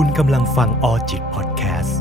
คุณกำลังฟังออจิตพอดแคสต์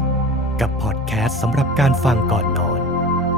กับพอดแคสต์สำหรับการฟังก่อนนอน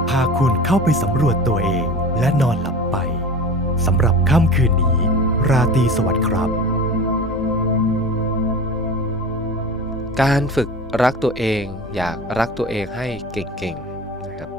พาคุณเข้าไปสำรวจตัวเองและนอนหลับไปสำหรับค่ำคืนนี้ ราตรีสวัสดิ์ครับ การฝึกรักตัวเองอยากรักตัวเองให้เก่งๆนะครับ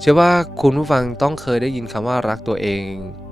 เชื่อว่าคุณผู้ฟังต้องเคยได้ยินคำว่ารักตัวเอง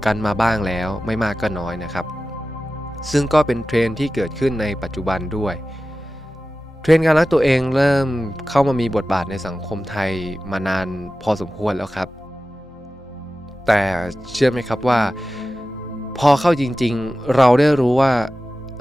กันมาบ้างแล้วไม่มากก็น้อยนะครับซึ่งก็เป็นเทรนที่เกิดขึ้นในปัจจุบันด้วย เทรนด์การรักตัวเองเริ่มเข้ามามีบทบาทในสังคมไทยมานานพอสมควรแล้วครับ แต่เชื่อไหมครับว่า พอเข้าจริงๆ เราได้รู้ว่า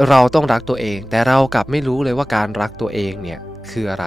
เราต้องรักตัวเอง แต่เรากลับไม่รู้เลยว่าการรักตัวเองเนี่ยคืออะไร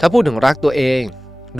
ถ้าพูดถึงรักตัวเอง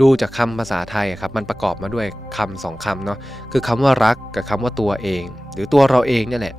ดูจากคำภาษาไทยครับมันประกอบมาด้วยคำสองคำเนาะคือคำว่ารักกับคำว่าตัวเอง หรือตัวเราเองเนี่ยแหละ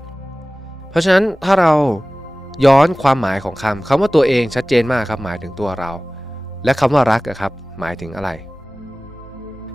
เพราะฉะนั้นถ้าเรา ย้อนความหมายของคำคำว่าตัวเองชัดเจนมากครับหมายถึงตัวเรา และคำว่ารักอะครับหมายถึงอะไร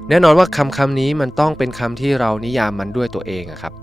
แน่นอนว่าคำคำนี้มันต้องเป็นคำที่เรานิยามมันด้วยตัวเองอะครับ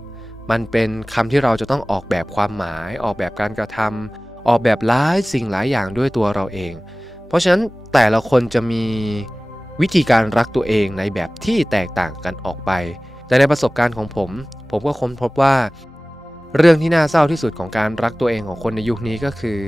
มันเป็นคำที่เราจะต้องออกแบบความหมาย ออกแบบการกระทำออกแบบหลายสิ่งหลายอย่างด้วยตัวเราเอง เพราะฉะนั้นแต่ละคนจะมีวิธีการรักตัวเองในแบบที่แตกต่างกันออกไป แต่ในประสบการณ์ของผม ผมก็ค้นพบว่า เรื่องที่น่าเศร้าที่สุดของการรักตัวเองของคนในยุคนี้ก็คือ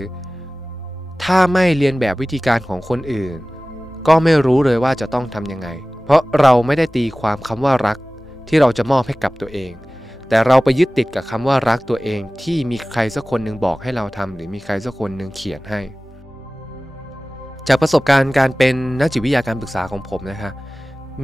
ถ้าไม่เรียนแบบวิธีการของคนอื่น ก็ไม่รู้เลยว่าจะต้องทำยังไง เพราะเราไม่ได้ตีความคำว่ารักที่เราจะมอบให้กับตัวเอง แต่เราไปยึดติดกับคำว่ารักตัวเองที่มีใครสักคนหนึ่งบอกให้เราทำหรือมีใครสักคนหนึ่งเขียนให้ จากประสบการณ์การเป็นนักจิตวิทยาการปรึกษาของผมนะฮะ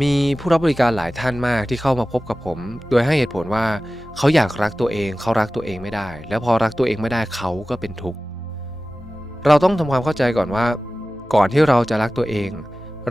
มีผู้รับบริการหลายท่านมากที่เข้ามาพบกับผม โดยให้เหตุผลว่าเขาอยากรักตัวเอง เขารักตัวเองไม่ได้ แล้วพอรักตัวเองไม่ได้เขาก็เป็นทุกข์เราต้องทำความเข้าใจก่อนว่า ก่อนที่เราจะรักตัวเอง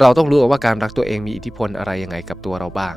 เราต้องรู้ว่าการรักตัวเองมีอิทธิพลอะไรยังไงกับตัวเราบ้าง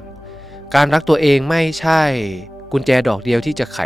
การรักตัวเองไม่ใช่กุญแจดอกเดียวที่จะไข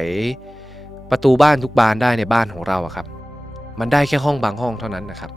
ประตูบ้านทุกบานได้ในบ้านของเราครับ มันได้แค่ห้องบางห้องเท่านั้นนะครับ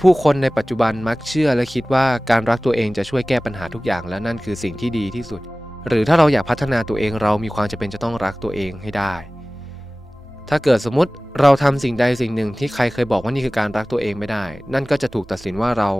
ผู้คนในปัจจุบันมักเชื่อและคิดว่าการรักตัวเองจะช่วยแก้ปัญหาทุกอย่าง และนั่นคือสิ่งที่ดีที่สุด หรือถ้าเราอยากพัฒนาตัวเองเรามีความจำเป็นจะต้องรักตัวเองให้ได้ ถ้าเกิดสมมติเราทำสิ่งใดสิ่งหนึ่งที่ใครเคยบอกว่านี่คือการรักตัวเองไม่ได้ นั่นก็จะถูกตัดสินว่าเรา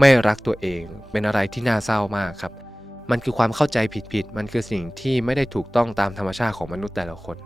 ไม่รักตัวเอง เป็นอะไรที่น่าเศร้ามากครับ มันคือความเข้าใจผิดๆมันคือสิ่งที่ไม่ได้ถูกต้องตามธรรมชาติของมนุษย์แต่ละคน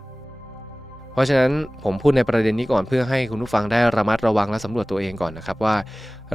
เพราะฉะนั้นผมพูดในประเด็นนี้ก่อนเพื่อให้คุณผู้ฟังได้ระมัดระวังและสำรวจตัวเองก่อนนะครับว่า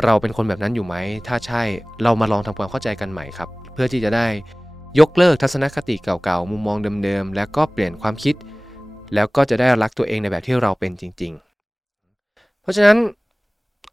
เราเป็นคนแบบนั้นอยู่ไหม ถ้าใช่เรามาลองทำความเข้าใจกันใหม่ครับ เพื่อที่จะได้ยกเลิกทัศนคติเก่าๆ มุมมองเดิมๆ แล้วก็เปลี่ยนความคิด แล้วก็จะได้รักตัวเองในแบบที่เราเป็นจริง ๆ เพราะฉะนั้น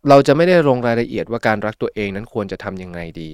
เราจะไม่ได้ลงรายละเอียดว่าการรักตัวเองนั้นควรจะทำยังไงดี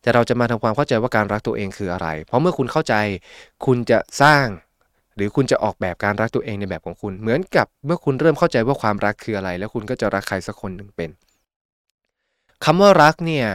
แต่เราจะมาทำความเข้าใจว่าการรักตัวเองคืออะไร เพราะเมื่อคุณเข้าใจ คุณจะสร้าง หรือคุณจะออกแบบการรักตัวเองในแบบของคุณ เหมือนกับเมื่อคุณเริ่มเข้าใจว่าความรักคืออะไร แล้วคุณก็จะรักใครสักคนหนึ่งเป็นคำว่ารักเนี่ย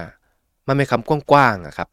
มันเป็นคำกว้างๆอะครับ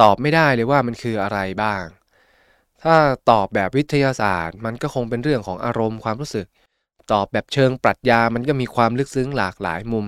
ตอบไม่ได้เลยว่ามันคืออะไรบ้าง ถ้าตอบแบบวิทยาศาสตร์ มันก็คงเป็นเรื่องของอารมณ์ความรู้สึก ตอบแบบเชิงปรัชญามันก็มีความลึกซึ้งหลากหลายมุม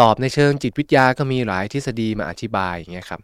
ตอบในเชิงจิตวิทยาก็มีหลายทฤษฎีมาอธิบายอย่างเงี้ยครับ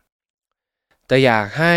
แต่อยากให้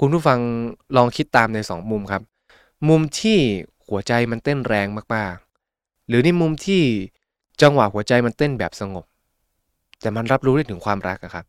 คุณผู้ฟังลองคิดตามในสองมุมครับ มุมที่หัวใจมันเต้นแรงมากๆ หรือในมุมที่จังหวะหัวใจมันเต้นแบบสงบ แต่มันรับรู้ได้ถึงความรักอะครับ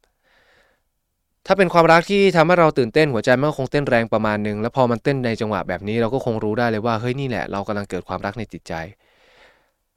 ถ้าเป็นความรักที่ทำให้เราตื่นเต้นหัวใจมันก็คงเต้นแรงประมาณนึงแล้วพอมันเต้นในจังหวะแบบนี้เราก็คงรู้ได้เลยว่าเฮ้ยนี่แหละเรากำลังเกิดความรักในจิตใจ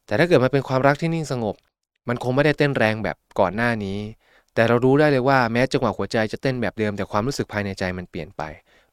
แต่ถ้าเกิดมันเป็นความรักที่นิ่งสงบ มันคงไม่ได้เต้นแรงแบบก่อนหน้านี้ แต่เรารู้ได้เลยว่าแม้จังหวะหัวใจจะเต้นแบบเดิม แต่ความรู้สึกภายในใจมันเปลี่ยนไป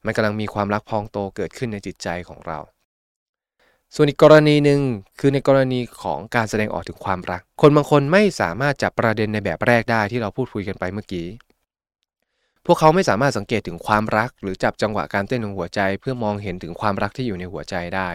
มันกำลังมีความรักพองโตเกิดขึ้นในจิตใจของเรา ส่วนอีกกรณีหนึ่งคือในกรณีของการแสดงออกถึงความรัก คนบางคนไม่สามารถจับประเด็นในแบบแรกได้ที่เราพูดคุยกันไปเมื่อกี้ พวกเขาไม่สามารถสังเกตถึงความรัก หรือจับจังหวะการเต้นของหัวใจ เพื่อมองเห็นถึงความรักที่อยู่ในหัวใจได้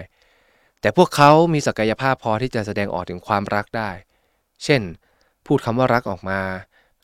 แต่พวกเขามีศักยภาพพอที่จะแสดงออกถึงความรักได้ เช่น พูดคำว่ารักออกมา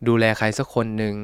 ดูแลใครสักคนหนึ่ง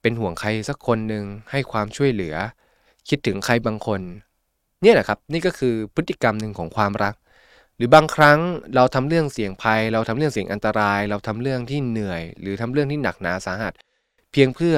เป็นห่วงใครสักคนหนึ่งให้ความช่วยเหลือ คิดถึงใครบางคน เนี่ยแหละครับนี่ก็คือพฤติกรรมหนึ่งของความรัก หรือบางครั้งเราทำเรื่องเสี่ยงภัย เราทำเรื่องเสี่ยงอันตราย เราทำเรื่องที่เหนื่อย หรือทำเรื่องที่หนักหนาสาหัส เพียงเพื่อ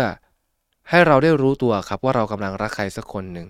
ให้เราได้รู้ตัวครับว่าเรากำลังรักใครสักคนหนึ่ง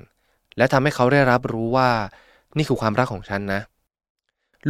และทำให้เขาได้รับรู้ว่านี่คือความรักของฉันนะ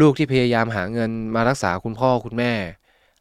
ลูกที่พยายามหาเงินมารักษาคุณพ่อคุณแม่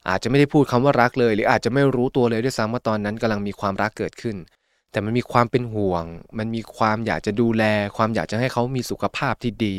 อาจจะไม่ได้พูดคำว่ารักเลย หรืออาจจะไม่รู้ตัวเลยด้วยซ้ำว่าตอนนั้นกำลังมีความรักเกิดขึ้น แต่มันมีความเป็นห่วง มันมีความอยากจะดูแล ความอยากจะให้เขามีสุขภาพที่ดี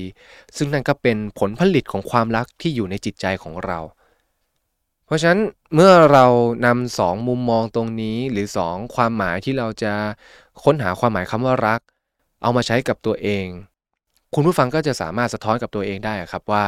ซึ่งนั่นก็เป็นผลผลิตของความรักที่อยู่ในจิตใจของเรา เพราะฉะนั้นเมื่อเรานำสองมุมมองตรงนี้หรือสองความหมายที่เราจะค้นหาความหมายคำว่ารัก เอามาใช้กับตัวเอง คุณผู้ฟังก็จะสามารถสะท้อนกับตัวเองได้ครับว่า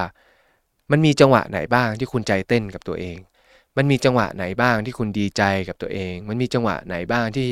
มันมีจังหวะไหนบ้างที่คุณใจเต้นกับตัวเอง มันมีจังหวะไหนบ้างที่คุณดีใจกับตัวเอง มันมีจังหวะไหนบ้างที่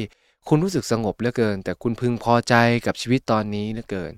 คุณรู้สึกสงบเหลือเกิน แต่คุณพึงพอใจกับชีวิตตอนนี้เหลือเกิน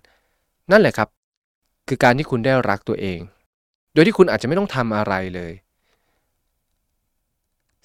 นั่นแหละครับ คือการที่คุณได้รักตัวเอง โดยที่คุณอาจจะไม่ต้องทำอะไรเลย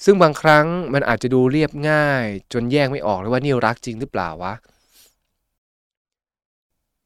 ซึ่งบางครั้งมันอาจจะดูเรียบง่าย จนแยกไม่ออกเลยว่านี่รักจริงหรือเปล่าวะ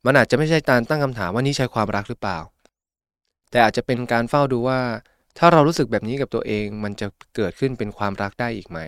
มันอาจจะไม่ใช่การตั้งคำถามว่านี่ใช่ความรักหรือเปล่า แต่อาจจะเป็นการเฝ้าดูว่า ถ้าเรารู้สึกแบบนี้กับตัวเอง มันจะเกิดขึ้นเป็นความรักได้อีกไหม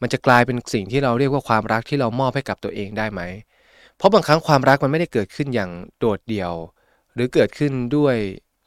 มันจะกลายเป็นสิ่งที่เราเรียกว่าความรักที่เรามอบให้กับตัวเองได้ไหม เพราะบางครั้งความรักมันไม่ได้เกิดขึ้นอย่างโดดเดี่ยว หรือเกิดขึ้นด้วย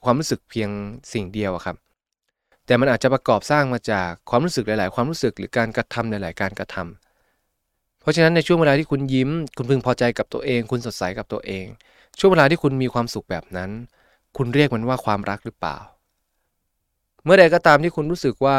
ความรู้สึกเพียงสิ่งเดียวครับ แต่มันอาจจะประกอบสร้างมาจากความรู้สึกหลาย ๆ ความรู้สึกหรือการกระทำหลาย ๆ การกระทำเพราะฉะนั้นในช่วงเวลาที่คุณยิ้ม คุณพึงพอใจกับตัวเอง คุณสดใสกับตัวเอง ช่วงเวลาที่คุณมีความสุขแบบนั้น คุณเรียกมันว่าความรักหรือเปล่า เมื่อใดก็ตามที่คุณรู้สึกว่า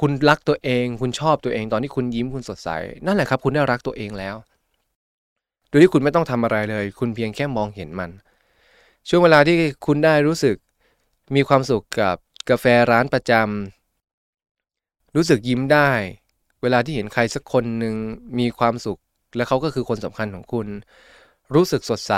คุณรักตัวเอง คุณชอบตัวเอง ตอนที่คุณยิ้มคุณสดใส นั่นแหละครับ คุณได้รักตัวเองแล้ว โดยที่คุณไม่ต้องทำอะไรเลย คุณเพียงแค่มองเห็นมัน ช่วงเวลาที่คุณได้รู้สึกมีความสุขกับกาแฟร้านประจำรู้สึกยิ้มได้ เวลาที่เห็นใครสักคนหนึ่งมีความสุข และเขาก็คือคนสำคัญของคุณ รู้สึกสดใส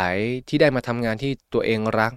ที่ได้มาทำงานที่ตัวเองรัก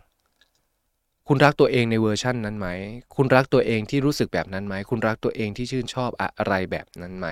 คุณรักตัวเองในเวอร์ชั่นนั้นไหม คุณรักตัวเองที่รู้สึกแบบนั้นไหม คุณรักตัวเองที่ชื่นชอบอะไรแบบนั้นไหม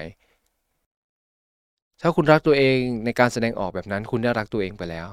ถ้าคุณรักตัวเองในการแสดงออกแบบนั้น คุณได้รักตัวเองไปแล้ว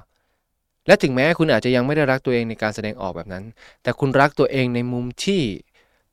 และถึงแม้คุณอาจจะยังไม่ได้รักตัวเองในการแสดงออกแบบนั้น แต่คุณรักตัวเองในมุมที่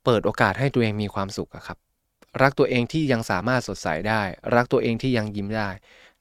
เปิดโอกาสให้ตัวเองมีความสุขครับ รักตัวเองที่ยังสามารถสดใสได้ รักตัวเองที่ยังยิ้มได้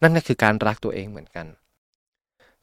นั่นก็คือการรักตัวเองเหมือนกัน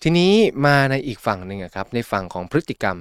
ทีนี้มาในอีกฝั่งหนึ่งครับ ในฝั่งของพฤติกรรม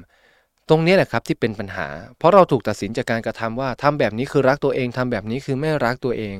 ตรงนี้แหละครับที่เป็นปัญหา เพราะเราถูกตัดสินจากการกระทำว่าทำแบบนี้คือรักตัวเองทำแบบนี้คือไม่รักตัวเอง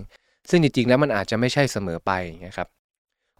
ซึ่งจริงๆ แล้วมันอาจจะไม่ใช่เสมอไปนะครับ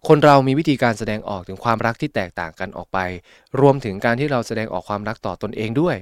คนเรามีวิธีการแสดงออกถึงความรักที่แตกต่างกันออกไป รวมถึงการที่เราแสดงออกความรักต่อตนเองด้วย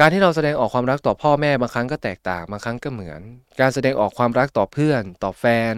การที่เราแสดงออกความรักต่อพ่อแม่บางครั้งก็แตกต่างบางครั้งก็เหมือน การแสดงออกความรักต่อเพื่อน ต่อแฟน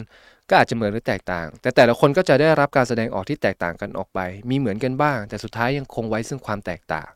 ก็อาจจะเหมือนหรือแตกต่าง แต่แต่ละคนก็จะได้รับการแสดงออกที่แตกต่างกันออกไป มีเหมือนกันบ้าง แต่สุดท้ายยังคงไว้ซึ่งความแตกต่าง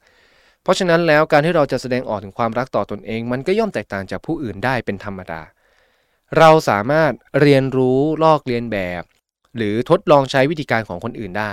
เพราะฉะนั้นแล้วการที่เราจะแสดงออกถึงความรักต่อตนเอง มันก็ย่อมแตกต่างจากผู้อื่นได้เป็นธรรมดา เราสามารถเรียนรู้ลอกเรียนแบบ หรือทดลองใช้วิธีการของคนอื่นได้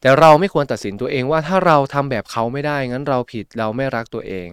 แต่เราไม่ควรตัดสินตัวเองว่าถ้าเราทำแบบเขาไม่ได้งั้นเราผิดเราไม่รักตัวเอง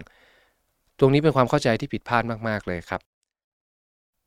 ตรงนี้เป็นความเข้าใจที่ผิดพลาดมากๆเลยครับ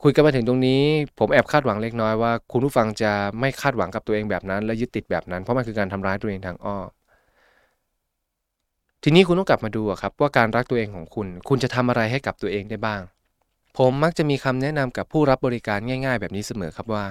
คุยกันมาถึงตรงนี้ ผมแอบคาดหวังเล็กน้อยว่าคุณผู้ฟังจะไม่คาดหวังกับตัวเองแบบนั้น และยึดติดแบบนั้น เพราะมันคือการทำร้ายตัวเองทางอ้อม ทีนี้คุณต้องกลับมาดูครับว่าการรักตัวเองของคุณ คุณจะทำอะไรให้กับตัวเองได้บ้าง ผมมักจะมีคำแนะนำกับผู้รับบริการง่าย ๆ แบบนี้เสมอครับว่า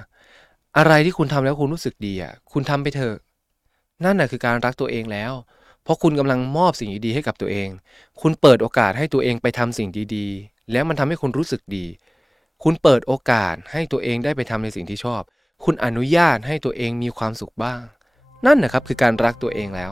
อะไรที่คุณทำแล้วคุณรู้สึกดีอะคุณทำไปเถอะ นั่นแหะคือการรักตัวเองแล้ว เพราะคุณกำลังมอบสิ่งดีๆให้กับตัวเอง คุณเปิดโอกาสให้ตัวเองไปทำสิ่งดีๆ แล้วมันทำให้คุณรู้สึกดี คุณเปิดโอกาสให้ตัวเองได้ไปทำในสิ่งที่ชอบ คุณอนุญาตให้ตัวเองมีความสุขบ้าง นั่นนะครับคือการรักตัวเองแล้ว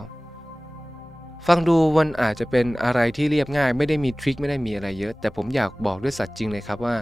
ฟังดูมันอาจจะเป็นอะไรที่เรียบง่าย ไม่ได้มีทริคไม่ได้มีอะไรเยอะ แต่ผมอยากบอกด้วยสัตย์จริงเลยครับว่า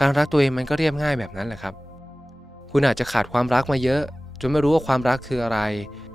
การรักตัวเองมันก็เรียบง่ายแบบนั้นแหละครับ คุณอาจจะขาดความรักมาเยอะ จนไม่รู้ว่าความรักคืออะไร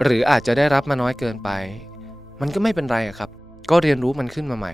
หรืออาจจะได้รับมาน้อยเกินไป มันก็ไม่เป็นไรครับ ก็เรียนรู้มันขึ้นมาใหม่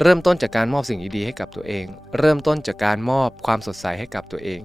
เริ่มต้นจากการมอบสิ่งดีๆให้กับตัวเอง เริ่มต้นจากการมอบความสดใสให้กับตัวเอง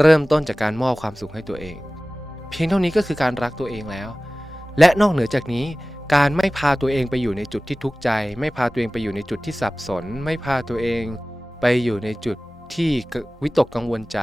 เริ่มต้นจากการมอบความสุขให้ตัวเอง เพียงเท่านี้ก็คือการรักตัวเองแล้ว และนอกเหนือจากนี้ การไม่พาตัวเองไปอยู่ในจุดที่ทุกข์ใจ ไม่พาตัวเองไปอยู่ในจุดที่สับสน ไม่พาตัวเองไปอยู่ในจุดที่วิตกกังวลใจ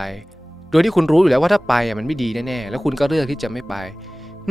โดยที่คุณรู้อยู่แล้วว่าถ้าไปมันไม่ดีแน่ๆแล้วคุณก็เลือกที่จะไม่ไป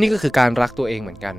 นี่ก็คือการรักตัวเองเหมือนกัน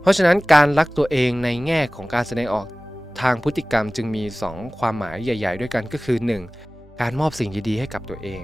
เพราะฉะนั้นการรักตัวเองในแง่ของการแสดงออกทางพฤติกรรมจึงมี 2 ความหมายใหญ่ ๆ ด้วยกันก็คือ 1. การมอบสิ่งดีๆให้กับตัวเอง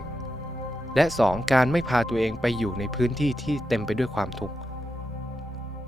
และ 2. การไม่พาตัวเองไปอยู่ในพื้นที่ที่เต็มไปด้วยความทุกข์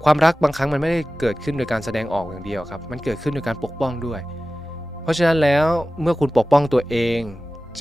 ความรักบางครั้งมันไม่ได้เกิดขึ้นโดยการแสดงออกอย่างเดียวครับ มันเกิดขึ้นโดยการปกป้องด้วย เพราะฉะนั้นแล้วเมื่อคุณปกป้องตัวเอง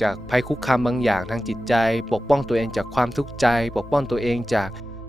จากภัยคุกคามบางอย่างทางจิตใจ ปกป้องตัวเองจากความทุกข์ใจ ปกป้องตัวเองจาก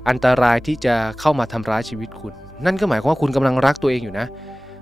อันตรายที่จะเข้ามาทำร้ายชีวิตคุณ นั่นก็หมายความว่าคุณกำลังรักตัวเองอยู่นะ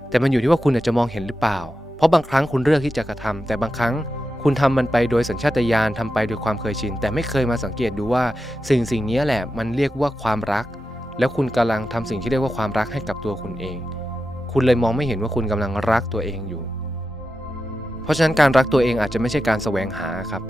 แต่มันอยู่ที่ว่าคุณจะมองเห็นหรือเปล่า เพราะบางครั้งคุณเลือกที่จะกระทำแต่บางครั้งคุณทำมันไปโดยสัญชาตญาณทำไปโดยความเคยชิน แต่ไม่เคยมาสังเกตดูว่าสิ่งสิ่งนี้แหละมันเรียกว่าความรัก แล้วคุณกำลังทำสิ่งที่เรียกว่าความรักให้กับตัวคุณเอง คุณเลยมองไม่เห็นว่าคุณกำลังรักตัวเองอยู่ เพราะฉะนั้นการรักตัวเองอาจจะไม่ใช่การแสวงหาครับ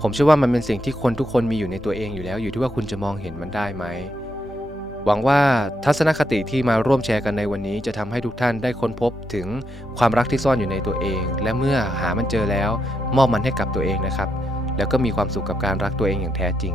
ผมเชื่อว่ามันเป็นสิ่งที่คนทุกคนมีอยู่ในตัวเองอยู่แล้ว อยู่ที่ว่าคุณจะมองเห็นมันได้ไหม หวังว่าทัศนคติที่มาร่วมแชร์กันในวันนี้ จะทำให้ทุกท่านได้ค้นพบถึงความรักที่ซ่อนอยู่ในตัวเอง และเมื่อหามันเจอแล้ว มอบมันให้กับตัวเองนะครับ แล้วก็มีความสุขกับการรักตัวเองอย่างแท้จริง